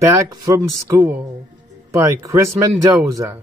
Back from School by Chris Mendoza.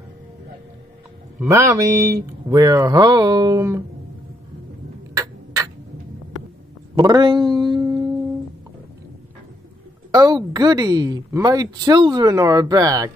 Mommy, we're home. Bring. Oh, goody, my children are back.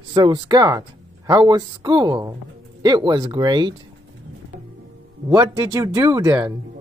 So, Scott, how was school? It was great. What did you do then?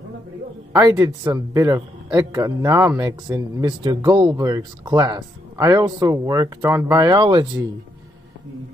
I did some bit of economics in Mr. Goldberg's class. I also worked on biology.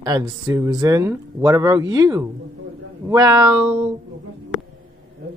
And Susan, what about you? Well,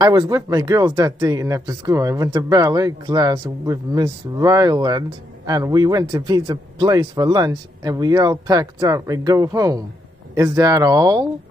I was with my girls that day and after school I went to ballet class with Miss Ryland and we went to pizza place for lunch and we all packed up and go home. Is that all?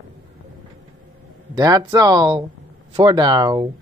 That's all for now.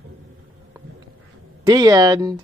The end.